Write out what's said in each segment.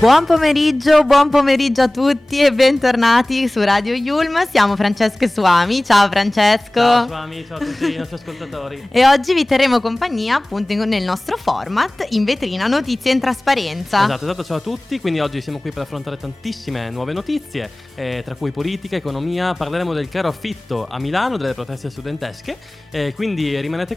Buon pomeriggio, buon pomeriggio a tutti e bentornati su Radio Yulm. Siamo Francesco e Suami. Ciao Francesco. Ciao Suami, ciao a tutti i nostri ascoltatori. E oggi vi terremo compagnia appunto nel nostro format in vetrina notizie in trasparenza. Esatto, esatto, ciao a tutti. Quindi oggi siamo qui per affrontare tantissime nuove notizie, eh, tra cui politica, economia. Parleremo del caro affitto a Milano, delle proteste studentesche. Eh, quindi rimanete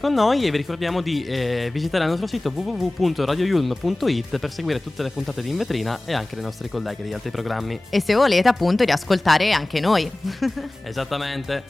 con noi e vi ricordiamo di eh, visitare il nostro sito www.radioyulm.it per seguire tutte le puntate di In Vetrina e anche le nostre colleghe degli altri programmi. E se volete appunto riascoltare anche noi. Esattamente.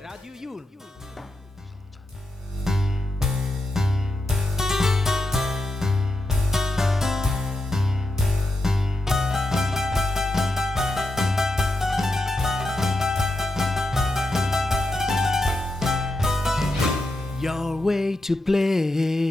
Radio Yulm.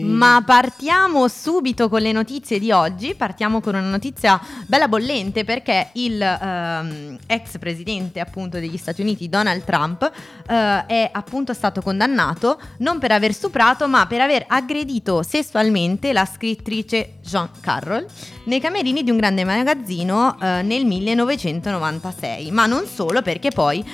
Ma partiamo subito con le notizie di oggi. Partiamo con una notizia bella bollente perché il ehm, ex presidente appunto degli Stati Uniti Donald Trump eh, è appunto stato condannato non per aver stuprato ma per aver aggredito sessualmente la scrittrice Jean Carroll nei camerini di un grande magazzino eh, nel 1996. Ma non solo perché poi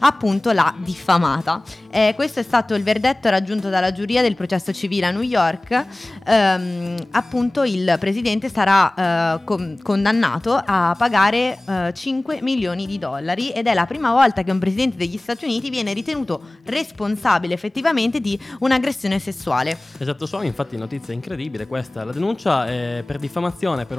appunto l'ha diffamata. Eh, questo è stato il verdetto raggiunto dalla giuria del processo civile a New York. Ehm, appunto il presidente sarà eh, con- condannato a pagare eh, 5 milioni di dollari ed è la prima volta che un presidente degli Stati Uniti viene ritenuto responsabile effettivamente di un'aggressione sessuale. Esatto, Suami, infatti notizia incredibile questa. La denuncia è per diffamazione per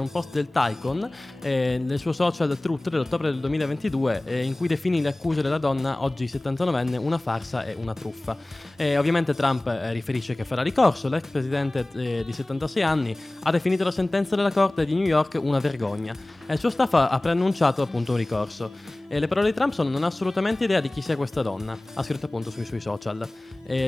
un post del Tycon eh, nel suo social Truth dell'ottobre del 2022 eh, in cui definì le accuse della donna, oggi 79enne, una farsa e una truffa. E ovviamente Trump eh, riferisce che farà ricorso. L'ex presidente eh, di 76 anni ha definito la sentenza della Corte di New York una vergogna e il suo staff ha preannunciato appunto un ricorso. E le parole di Trump sono non ha assolutamente idea di chi sia questa donna, ha scritto appunto sui suoi social. E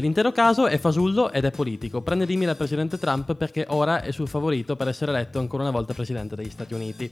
l'intero caso è fasullo ed è politico, prende di mira il presidente Trump perché ora è sul favorito per essere eletto ancora una volta presidente degli Stati Uniti.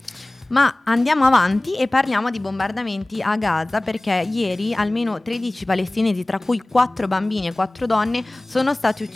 Ma andiamo avanti e parliamo di bombardamenti a Gaza perché ieri almeno 13 palestinesi, tra cui 4 bambini e 4 donne, sono stati uccisi,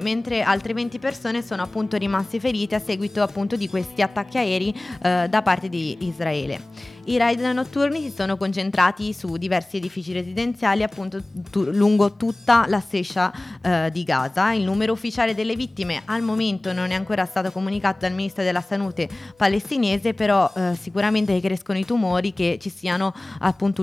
mentre altre 20 persone sono appunto rimaste ferite a seguito appunto di questi attacchi aerei eh, da parte di Israele. I raid notturni si sono concentrati su diversi edifici residenziali appunto tu- lungo tutta la striscia eh, di Gaza. Il numero ufficiale delle vittime al momento non è ancora stato comunicato dal ministro della salute palestinese, però eh, sicuramente crescono i tumori che ci siano appunto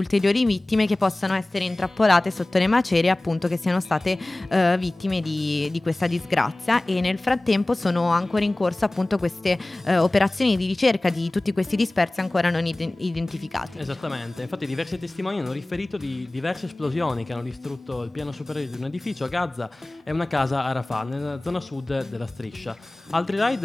ulteriori vittime che possano essere intrappolate sotto le macerie appunto che siano state eh, vittime di, di questa disgrazia e nel frattempo sono ancora in corso appunto queste eh, operazioni di ricerca di tutti questi dispersi ancora non ide- identificati. Esattamente, infatti diversi testimoni hanno riferito di diverse esplosioni che hanno distrutto il piano superiore di un edificio a Gaza e una casa a Rafah, nella zona sud della striscia. Altri raid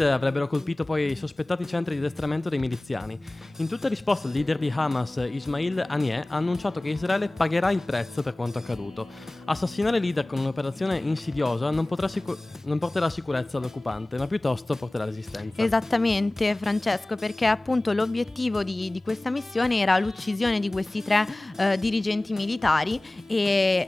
avrebbero colpito poi i sospettati centri di addestramento dei miliziani. In tutta risposta il leader di Hamas, Ismail Haniyeh, ha annunciato che Israele pagherà il prezzo per quanto accaduto. Assassinare il leader con un'operazione insidiosa non, potrà sicu- non porterà sicurezza all'occupante, ma piuttosto porterà resistenza. Esattamente Francesco, perché appunto l'obiettivo di, di questa missione era l'uccisione di questi tre eh, dirigenti militari e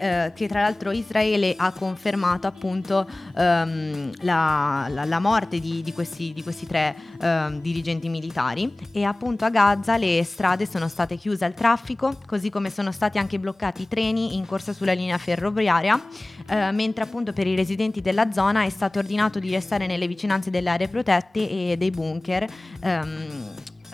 eh, che tra l'altro Israele ha confermato appunto ehm, la, la- la morte di, di questi, di questi tre ehm, dirigenti militari e appunto a Gaza le strade sono state chiuse al traffico, così come sono stati anche bloccati i treni in corsa sulla linea ferroviaria, eh, mentre appunto per i residenti della zona è stato ordinato di restare nelle vicinanze delle aree protette e dei bunker. ehm, eh,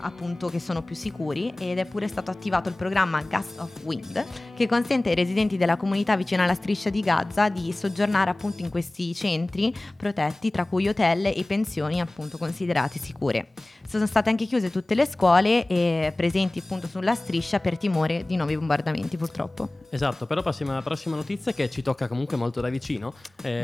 appunto che sono più sicuri ed è pure stato attivato il programma Gust of Wind che consente ai residenti della comunità vicino alla striscia di Gaza di soggiornare appunto in questi centri protetti tra cui hotel e pensioni appunto considerate sicure. Sono state anche chiuse tutte le scuole presenti appunto sulla striscia per timore di nuovi bombardamenti purtroppo. Esatto, però passiamo alla prossima notizia che ci tocca comunque molto da vicino. Eh,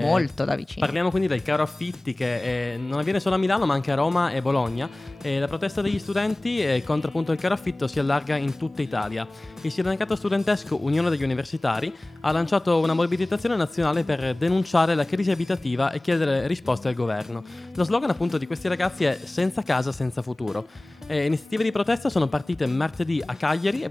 Molto da vicino. Parliamo quindi del caro affitti che eh, non avviene solo a Milano ma anche a Roma e Bologna. E la protesta degli studenti eh, contro appunto il caro affitto si allarga in tutta Italia. Il sindacato studentesco Unione degli Universitari ha lanciato una mobilitazione nazionale per denunciare la crisi abitativa e chiedere risposte al governo. Lo slogan appunto di questi ragazzi è senza casa, senza futuro. Eh, iniziative di protesta sono partite martedì a Cagliari e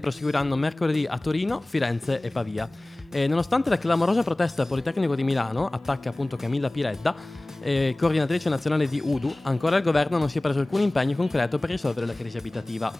proseguiranno mercoledì a Torino, Firenze e Pavia. E nonostante la clamorosa protesta del Politecnico di Milano, attacca appunto Camilla Piredda, eh, coordinatrice nazionale di UDU, ancora il governo non si è preso alcun impegno concreto per risolvere la crisi abitativa.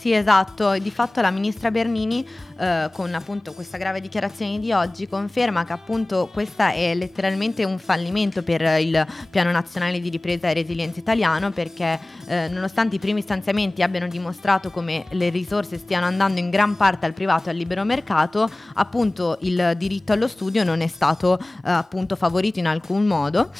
Sì, esatto. Di fatto la ministra Bernini, eh, con appunto questa grave dichiarazione di oggi, conferma che appunto questa è letteralmente un fallimento per il Piano Nazionale di Ripresa e Resilienza italiano, perché eh, nonostante i primi stanziamenti abbiano dimostrato come le risorse stiano andando in gran parte al privato e al libero mercato, appunto il diritto allo studio non è stato eh, appunto favorito in alcun modo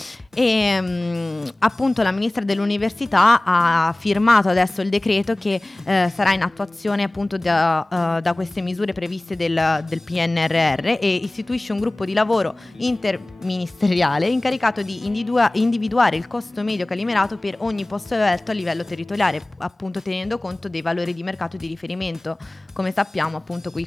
e mh, mm, appunto la ministra dell'università ha firmato adesso il decreto che eh, sarà in attuazione appunto da, uh, da queste misure previste del, del, PNRR e istituisce un gruppo di lavoro interministeriale incaricato di individua- individuare il costo medio calimerato per ogni posto eletto a livello territoriale, appunto tenendo conto dei valori di mercato di riferimento. Come sappiamo appunto quei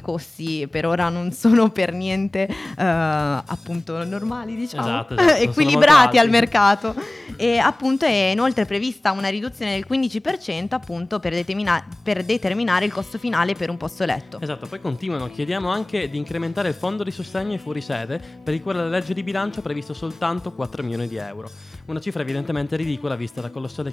costi per ora non sono per niente uh, appunto normali diciamo, esatto, esatto. equilibrati al mercato e appunto è inoltre prevista una riduzione del 15% appunto per, determina- per determinare il costo finale per un posto letto. Esatto, poi continuano, chiediamo anche di incrementare il fondo di sostegno ai fuorisede per il quale la legge di bilancio ha previsto soltanto 4 milioni di euro, una cifra evidentemente ridicola vista la colossale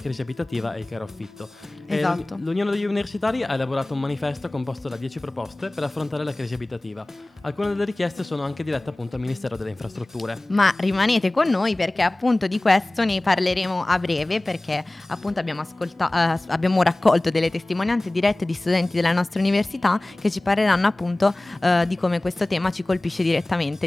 crisi abitativa e il caro affitto. Esatto. E L'Unione degli Universitari ha elaborato un manifesto composto da 10 proposte per affrontare la crisi abitativa. Alcune delle richieste sono anche dirette appunto al Ministero delle Infrastrutture. Ma rimanete con noi perché appunto di questo ne parleremo a breve perché appunto abbiamo, ascolta- uh, abbiamo raccolto delle testimonianze dirette di studenti della nostra università che ci parleranno appunto uh, di come questo tema ci colpisce direttamente.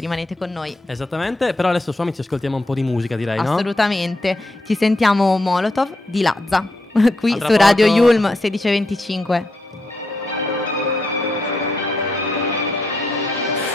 Rimanete con noi. Esattamente, però adesso Suami ci ascoltiamo un po' di musica direi, no? Assolutamente. Ci sentiamo Molotov di Lazza qui su Radio. Yulm 1625.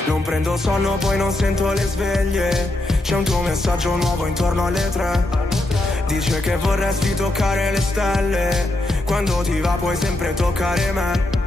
Non prendo sonno, poi non sento le sveglie. C'è un tuo messaggio nuovo intorno alle tre. Dice che vorresti toccare le stelle. Quando ti va puoi sempre toccare me.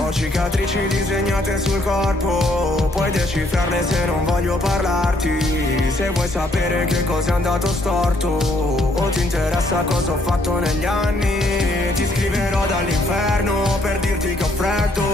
Ho cicatrici disegnate sul corpo, puoi decifrarle se non voglio parlarti. Se vuoi sapere che cosa è andato storto, o ti interessa cosa ho fatto negli anni, ti scriverò dall'inferno per dirti che ho freddo,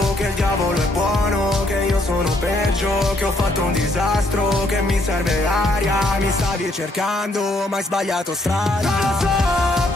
ho fatto un disastro, che mi serve aria. Mi stavi cercando, ma hai sbagliato strada.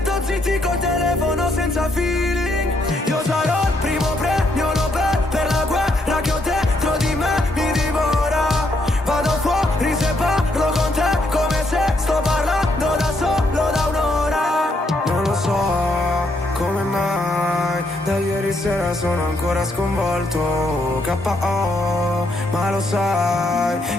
Letto zitti col telefono senza feeling. Io sarò il primo premio Nobel per la guerra che ho dentro di me mi divora Vado fuori se parlo con te come se sto parlando da solo da un'ora. Non lo so come mai Da ieri sera sono ancora sconvolto. K.O. Ma lo sai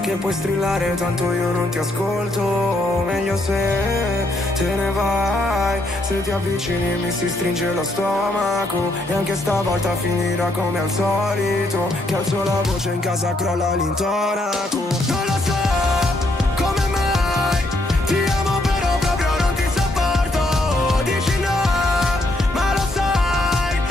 che puoi strillare tanto io non ti ascolto. Meglio se te ne vai Se ti avvicini mi si stringe lo stomaco. E anche stavolta finirà come al solito. Che alzo la voce in casa crolla l'intonaco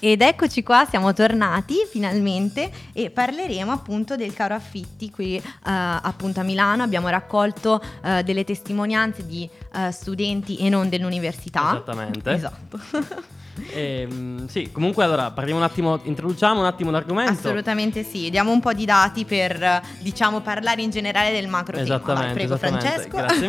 Ed eccoci qua, siamo tornati finalmente e parleremo appunto del caro affitti qui eh, appunto a Milano. Abbiamo raccolto eh, delle testimonianze di eh, studenti e non dell'università. Esattamente. Esatto. Ehm, sì, comunque allora parliamo un attimo, introduciamo un attimo l'argomento. Assolutamente sì, diamo un po' di dati per diciamo parlare in generale del macro. Esattamente, prego esattamente. Francesco. Grazie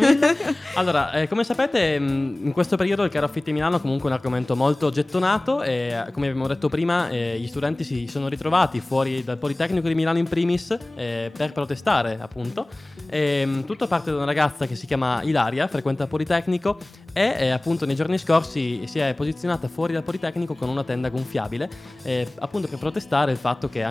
mille. Allora, eh, come sapete, mh, in questo periodo il caro affitti Milano è comunque un argomento molto gettonato e eh, come abbiamo detto prima, eh, gli studenti si sono ritrovati fuori dal Politecnico di Milano in primis eh, per protestare, appunto. E, mh, tutto parte da una ragazza che si chiama Ilaria, frequenta il Politecnico e eh, appunto nei giorni scorsi si è posizionata fuori dal Politecnico con una tenda gonfiabile, eh, appunto per protestare il fatto che a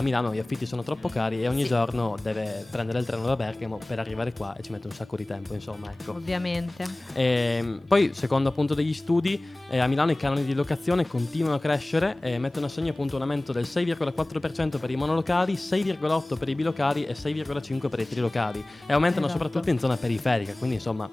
Milano gli affitti sono troppo cari e ogni Sì. giorno deve prendere il treno da Bergamo per arrivare qua e ci mette un sacco di tempo, insomma, ecco. Ovviamente. Ehm, poi, secondo appunto degli studi, eh, a Milano i canoni di locazione continuano a crescere e mettono a segno appunto un aumento del 6,4% per i monolocali, 6,8% per i bilocali e 6,5% per i trilocali. E aumentano Esatto. soprattutto in zona periferica, quindi insomma...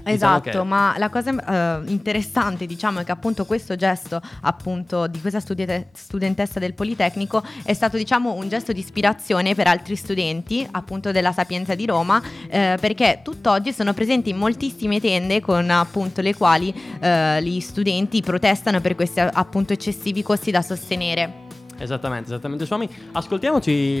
diciamo Esatto, che- ma la cosa eh, interessante diciamo è che appunto questo gesto appunto di questa studete- studentessa del Politecnico è stato diciamo un gesto di ispirazione per altri studenti appunto della Sapienza di Roma eh, perché tutt'oggi sono presenti moltissime tende con appunto le quali eh, gli studenti protestano per questi appunto eccessivi costi da sostenere. Esattamente, esattamente Swami. Ascoltiamoci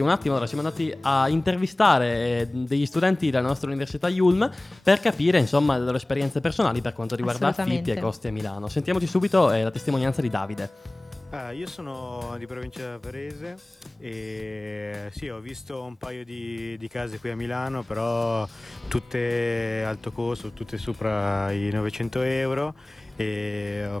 un attimo, ora siamo andati a intervistare eh, degli studenti della nostra università Yulm per capire insomma le loro esperienze personali per quanto riguarda affitti e costi a Milano. Sentiamoci subito eh, la testimonianza di Davide. Ah, io sono di provincia Varese e sì, ho visto un paio di, di case qui a Milano, però tutte alto costo, tutte sopra i 900 euro e ho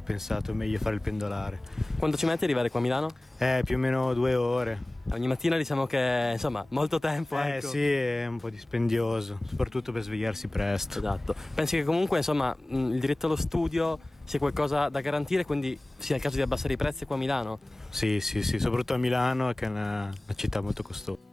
pensato meglio fare il pendolare. Quando ci metti arrivare qua a Milano? Eh, più o meno due ore. Ogni mattina diciamo che insomma molto tempo. Eh ecco. sì, è un po' dispendioso, soprattutto per svegliarsi presto. Esatto. Pensi che comunque insomma mh, il diritto allo studio sia qualcosa da garantire, quindi sia il caso di abbassare i prezzi qua a Milano? Sì, sì, sì, soprattutto a Milano che è una, una città molto costosa.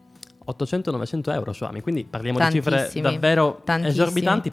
800-900 euro, Suami, quindi parliamo di cifre Tantissimi, davvero tantissimi. esorbitanti,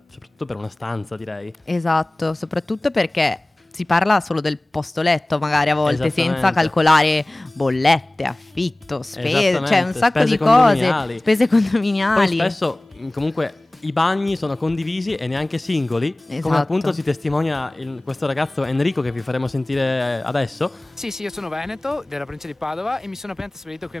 soprattutto per una stanza direi. Esatto, soprattutto perché si parla solo del posto letto magari a volte senza calcolare bollette, affitto, spese, cioè un sacco di cose, condominiali. spese Poi condominiali. spesso mh, comunque i bagni sono condivisi e neanche singoli, come Esatto. appunto ci testimonia il- questo ragazzo Enrico che vi faremo sentire eh, adesso. Sì, sì, io sono Veneto, della provincia di Padova e mi sono appena trasferito qui a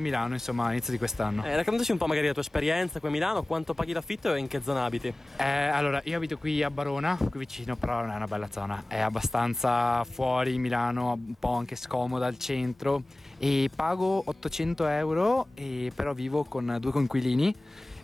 Milano, insomma, all'inizio di quest'anno. Eh, raccontaci un po' magari la tua esperienza qui a Milano, quanto paghi l'affitto e in che zona abiti. Eh, allora, io abito qui a Barona, qui vicino, però non è una bella zona. È abbastanza fuori Milano, un po' anche scomoda al centro. E pago 800 euro, e però vivo con due coinquilini.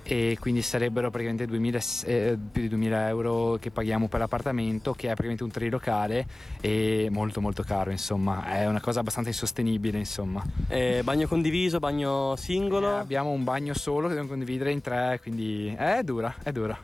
E quindi sarebbero praticamente 2000, eh, più di 2000 euro che paghiamo per l'appartamento, che è praticamente un trilocale e molto molto caro, insomma. È una cosa abbastanza insostenibile, insomma. Eh, bagno condiviso, bagno Eh, singolo. abbiamo un bagno solo che dobbiamo condividere in tre, quindi è dura, è dura.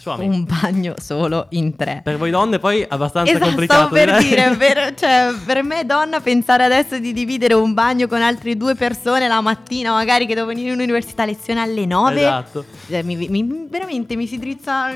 Suami. un bagno solo in tre. Per voi donne poi abbastanza Esatto, complicato. stavo per dire, per, cioè, per me donna pensare adesso di dividere un bagno con altre due persone la mattina magari che devo venire in università a lezione alle 9 Esatto. eh, mi- mi- veramente mi si drizza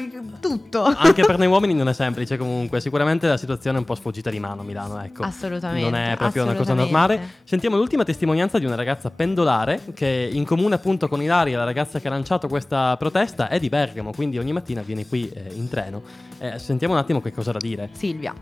tutto. Anche per noi uomini non è semplice comunque, sicuramente la situazione è un po' sfuggita di mano a Milano, ecco. Assolutamente, Non è proprio una cosa normale. Sentiamo l'ultima testimonianza di una ragazza pendolare che in comune appunto con Ilaria, la ragazza che ha lanciato questa protesta, è di Bergamo, quindi ogni mattina viene qui eh, in treno. Eh, sentiamo un attimo che cosa ha da dire. Silvia.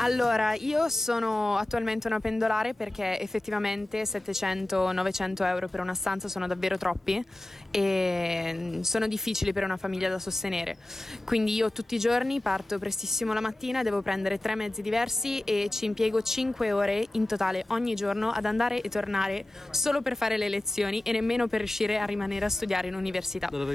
Allora, io sono attualmente una pendolare perché effettivamente 700-900 euro per una stanza sono davvero troppi e mm, sono difficili per una famiglia da sostenere. Quindi io tutti i giorni parto prestissimo la mattina, devo prendere tre mezzi diversi e ci impiego 5 ore in totale ogni giorno ad andare e tornare solo per fare le lezioni e nemmeno per riuscire a rimanere a studiare in università. Da dove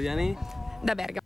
vieni? Da Bergamo.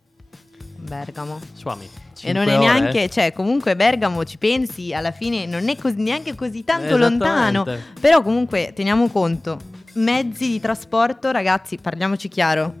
Bergamo. Suami. E non è ore, neanche, cioè comunque Bergamo ci pensi, alla fine non è così- neanche così tanto lontano. Però comunque teniamo conto, mezzi di trasporto, ragazzi, parliamoci chiaro.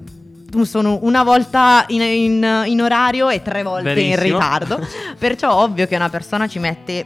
Sono una volta in, in- in orario e tre volte in Verissimo. ritardo. Perciò ovvio che una persona ci mette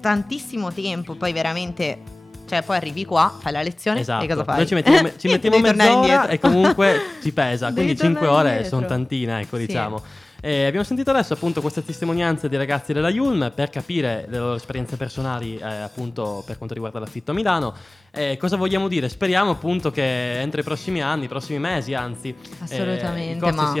tantissimo tempo, poi veramente. Cioè, poi arrivi qua, fai la lezione Esatto. e cosa fai? Noi ci mettiamo, me- ci mettiamo mezz'ora e comunque ci pesa, Devi quindi 5 tornare ore indietro. sono tantine, ecco Sì. diciamo. E abbiamo sentito adesso appunto queste testimonianze dei ragazzi della Yulm per capire le loro esperienze personali eh, appunto per quanto riguarda l'affitto a Milano Eh, cosa vogliamo dire? Speriamo appunto che entro i prossimi anni, i prossimi mesi, anzi, eh, i costi ma- si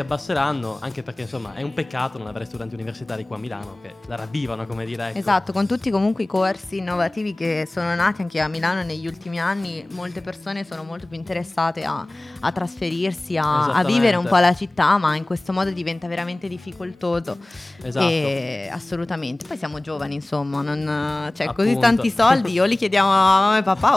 abbasseranno, anche perché insomma è un peccato non avere studenti universitari qua a Milano che la ravvivano, come dire. ecco. Esatto, con tutti comunque i corsi innovativi che sono nati anche a Milano negli ultimi anni, molte persone sono molto più interessate a, a trasferirsi, a, a vivere un po' la città, ma in questo modo diventa veramente difficoltoso. Esatto. E assolutamente. Poi siamo giovani, insomma, non, cioè così Appunto. tanti soldi o li chiediamo a mamma e papà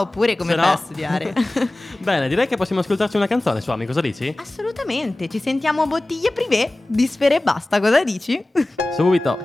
oppure come Se fai a studiare. Bene, direi che possiamo ascoltarci una canzone, Suami, cosa dici? Assolutamente, ci sentiamo bottiglie privé di sfere e basta, cosa dici? Subito.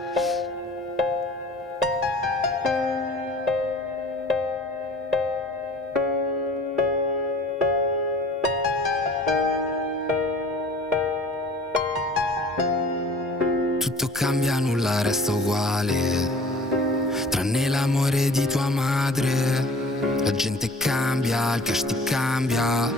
Tutto cambia, nulla resta uguale. Tranne l'amore di tua madre. La gente cambia, il cash ti cambia.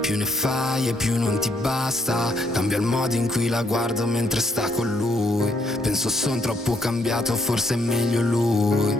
Più ne fai e più non ti basta. Cambia il modo in cui la guardo mentre sta con lui. Penso son troppo cambiato, forse è meglio lui.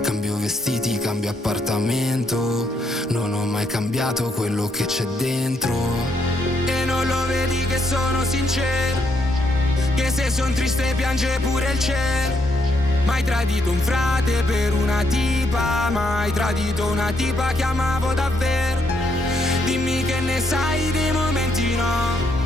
Cambio vestiti, cambio appartamento. Non ho mai cambiato quello che c'è dentro. E non lo vedi che sono sincero. Che se son triste piange pure il cielo Mai tradito un frate per una tipa Mai tradito una tipa che amavo davvero. Dimmi che ne sai dei momenti no?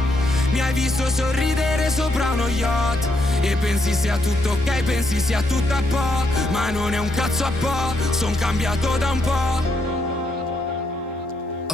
Mi hai visto sorridere sopra uno yacht. E pensi sia tutto ok, pensi sia tutto a po' Ma non è un cazzo a po', son cambiato da un po'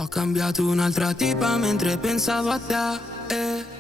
Ho cambiato un'altra tipa mentre pensavo a te eh.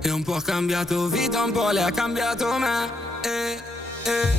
E un po' ha cambiato vita, un po' le ha cambiato me. Eh, eh.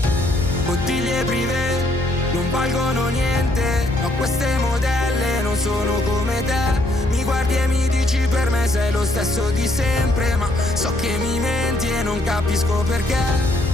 Bottiglie privé non valgono niente. Ma queste modelle non sono come te. Mi guardi e mi dici per me sei lo stesso di sempre. Ma so che mi menti e non capisco perché.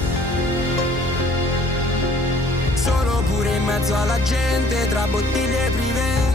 Solo pure in mezzo alla gente tra bottiglie privé si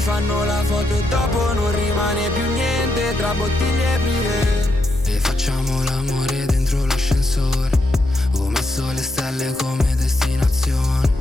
fanno la foto e dopo non rimane più niente tra bottiglie prive. E facciamo l'amore dentro l'ascensore. Ho messo le stelle come destinazione.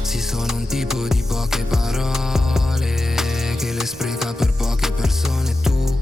Si sono un tipo di poche parole che le spreca per poche persone tu.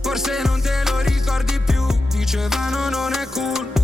Forse non te lo ricordi più. Dicevano non è cool,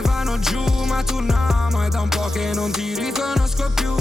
volevano giù, ma tu no, ma è da un po' che non ti riconosco più.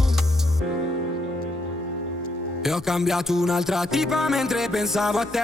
E ho cambiato un'altra tipa mentre pensavo a te.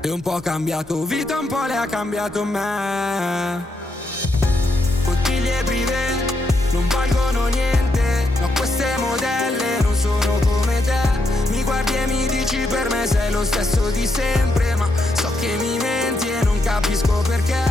E un po' cambiato vita, un po' le ha cambiato me. Bottiglie privé non valgono niente, ma queste modelle non sono come te. Mi guardi e mi dici per me sei lo stesso di sempre, ma che mi menti e non capisco perché.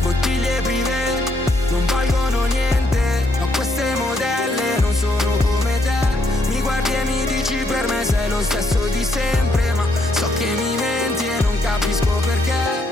Bottiglie privé non valgono niente, ma queste modelle non sono come te. Mi guardi e mi dici per me sei lo stesso di sempre, ma so che mi menti e non capisco perché.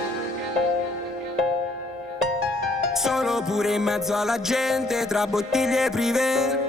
Solo pure in mezzo alla gente tra bottiglie privé.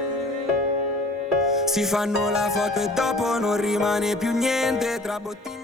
Si fanno la foto e dopo non rimane più niente tra bottiglie.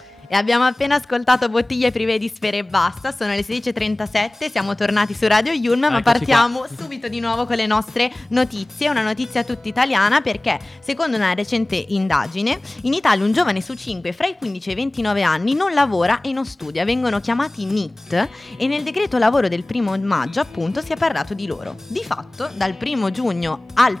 E abbiamo appena ascoltato Bottiglie prive di sfere e basta, sono le 16.37, siamo tornati su Radio Yulm, ma partiamo subito di nuovo con le nostre notizie, una notizia tutta italiana perché secondo una recente indagine in Italia un giovane su 5 fra i 15 e i 29 anni non lavora e non studia, vengono chiamati NIT e nel decreto lavoro del primo maggio appunto si è parlato di loro. Di fatto dal 1 giugno al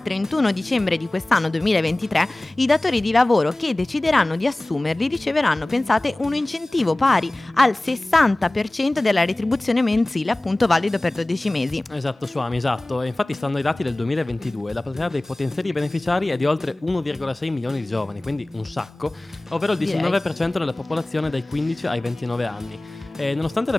31 dicembre di quest'anno 2023 i datori di lavoro che decideranno di assumerli riceveranno, pensate, un incentivo pari al 60% della retribuzione mensile, appunto valido per 12 mesi. Esatto, Suami, esatto. E infatti stando ai dati del 2022, la platea dei potenziali beneficiari è di oltre 1,6 milioni di giovani, quindi un sacco, ovvero il Direi. 19% della popolazione dai 15 ai 29 anni. E nonostante la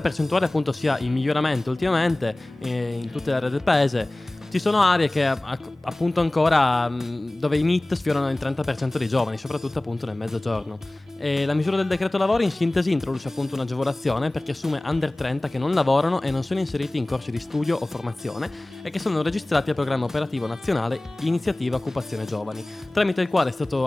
percentuale appunto sia in miglioramento ultimamente eh, in tutte le aree del paese, ci sono aree che appunto ancora mh, dove i NIT sfiorano il 30% dei giovani, soprattutto appunto nel mezzogiorno. E la misura del decreto lavoro in sintesi introduce appunto un'agevolazione per chi assume under 30 che non lavorano e non sono inseriti in corsi di studio o formazione e che sono registrati al programma operativo nazionale Iniziativa Occupazione Giovani, tramite il quale è stato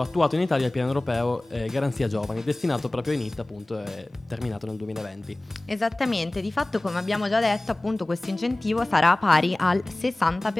attuato in Italia il piano europeo eh, Garanzia Giovani, destinato proprio ai NIT appunto e terminato nel 2020. Esattamente, di fatto come abbiamo già detto appunto questo incentivo sarà pari al 60%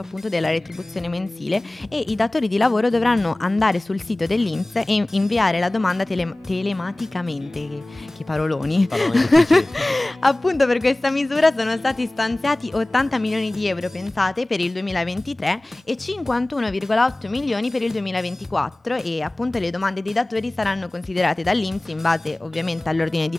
appunto della retribuzione mensile e i datori di lavoro dovranno andare sul sito dell'Inps e inviare la domanda tele- telematicamente, che, che paroloni. Appunto per questa misura sono stati stanziati 80 milioni di euro pensate per il 2023 e 51,8 milioni per il 2024 e appunto le domande dei datori saranno considerate dall'Inps in base ovviamente all'ordine di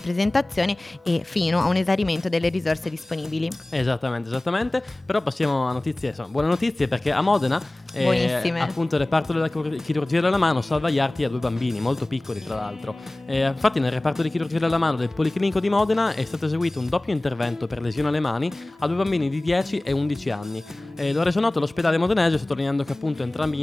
presentazione e fino a un esaurimento delle risorse disponibili. Esattamente, esattamente. Però passiamo a notizie, insomma, buone notizie perché a Modena eh, appunto il reparto della chir- chirurgia della mano salva gli arti a due bambini, molto piccoli tra l'altro. Eh, infatti nel reparto di chirurgia della mano del Policlinico di Modena è stato eseguito un doppio intervento per lesione alle mani a due bambini di 10 e 11 anni. Eh, lo ha reso noto l'ospedale modenese sottolineando che appunto entrambi gli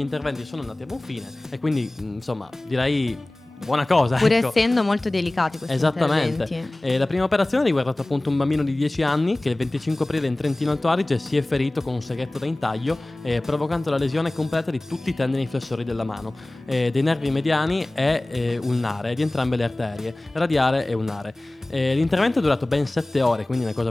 interventi sono andati a buon fine e quindi insomma direi buona cosa. Pur ecco. essendo molto delicati questi Esattamente. interventi. Eh, la prima operazione ha riguardato appunto un bambino di 10 anni che il 25 aprile in Trentino Alto Adige si è ferito con un seghetto da intaglio, eh, provocando la lesione completa di tutti i tendini flessori della mano, eh, dei nervi mediani e eh, ulnare, di entrambe le arterie, radiale e ulnare. Eh, l'intervento è durato ben 7 ore, quindi una cosa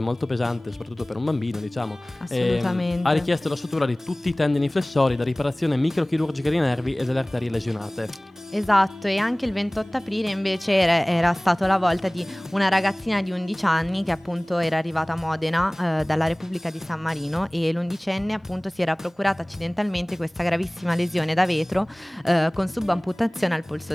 molto pesante, soprattutto per un bambino, diciamo. Eh, Assolutamente. ha richiesto la sutura di tutti i tendini flessori, la riparazione microchirurgica dei nervi e delle arterie lesionate. Esatto, e anche il 28 aprile invece era, era stata la volta di una ragazzina di 11 anni che appunto era arrivata a Modena eh, dalla Repubblica di San Marino e l'undicenne appunto si era procurata accidentalmente questa gravissima lesione da vetro eh, con subamputazione al polso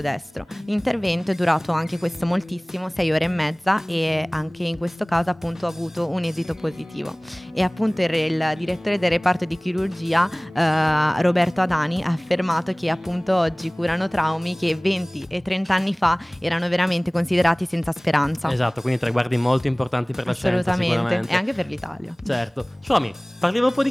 destro. L'intervento è durato anche questo moltissimo, 6 ore e mezza e anche in questo caso appunto ha avuto un esito positivo. E appunto il, il direttore del reparto di chirurgia eh, Roberto Adani ha affermato che appunto oggi curano traumi che 20 e 30 anni fa erano veramente considerati senza speranza. Esatto, quindi traguardi molto importanti per la scienza Assolutamente, e anche per l'Italia. Certo. Suami, parliamo un po' di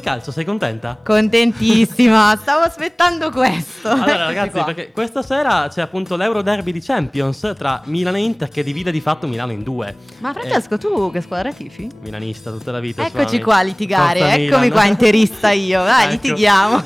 calcio, sei contenta? Contentissima, stavo aspettando questo. Allora Eccoci ragazzi, perché questa sera c'è appunto l'Euro Derby di Champions tra Milan e Inter che divide di fatto Milano in due. Ma Francesco, tu che squadra tifi? Milanista tutta la vita. Eccoci Suami. qua a litigare, Forza eccomi Milan. qua interista io, vai Ecco. litighiamo.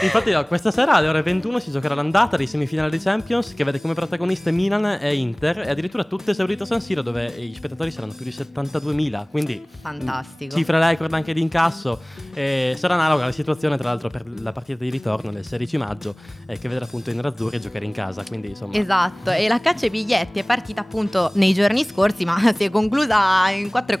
Infatti questa sera alle ore 21 si giocherà l'andata dei semifinali di Champions che vede come protagoniste Milan e Inter e addirittura tutto esaurito a San Siro dove gli spettatori saranno più di 72.000, quindi Fantastico. cifre record anche di incasso. E sarà analoga la situazione tra l'altro per la partita di ritorno del 16 maggio eh, che vedrà appunto i nerazzurri giocare in casa, quindi insomma... Esatto, e la caccia ai biglietti è partita appunto nei giorni scorsi, ma si è conclusa in 4 e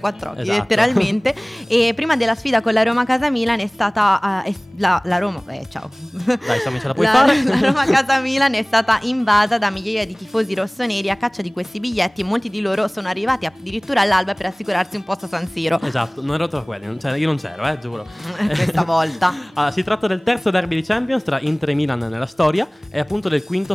4 occhi, Esatto. letteralmente. e prima della sfida con la Roma Casa Milan è stata è- la, la Roma, eh, ciao. Dai, Sammy, ce la puoi la, fare? la Roma Casa Milan è stata invasa da migliaia di tifosi rossoneri a caccia di questi biglietti e molti di loro sono arrivati addirittura all'alba per assicurarsi un posto a San Siro. Esatto, non ero tra quelli, non- cioè io non c'ero, eh, giuro. Questa volta. Allora, si tratta del terzo derby di Champions tra Inter e Milan nella storia e appunto del quinto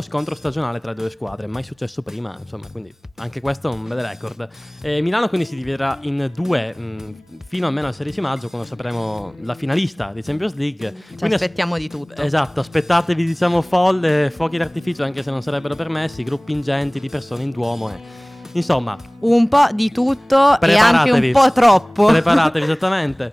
scontro stagionale tra le due squadre, mai successo prima, insomma, quindi anche questo è un bel record. E Milano quindi si dividerà in due mh, fino almeno al 16 maggio quando sapremo la finalista di Champions League. Ci Quindi as- aspettiamo di tutto. Esatto, aspettatevi diciamo folle, fuochi d'artificio anche se non sarebbero permessi, gruppi ingenti di persone in Duomo e... Insomma, Un po' di tutto e anche un po' troppo. preparatevi esattamente.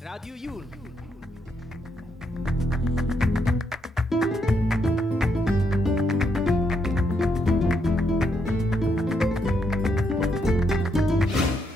Radio Yulm.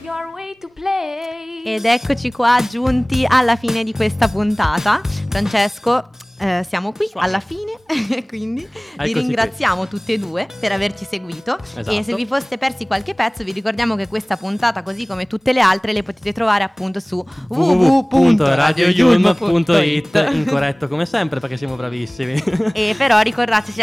Your way to play. Ed eccoci qua giunti alla fine di questa puntata. Francesco, eh, siamo qui alla fine, quindi vi Eccoci ringraziamo tutte e due per averci seguito. Esatto. E se vi foste persi qualche pezzo, vi ricordiamo che questa puntata, così come tutte le altre, le potete trovare appunto su www.radioyulm.it incorretto come sempre perché siamo bravissimi. E però ricordateci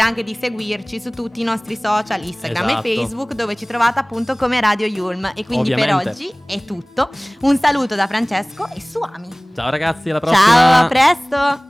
anche di seguirci su tutti i nostri social, Instagram Esatto. e Facebook, dove ci trovate appunto come Radio Yulm. E quindi per Ovviamente. oggi è tutto. Un saluto da Francesco e Suami. Ciao ragazzi, alla prossima. Ciao, a presto!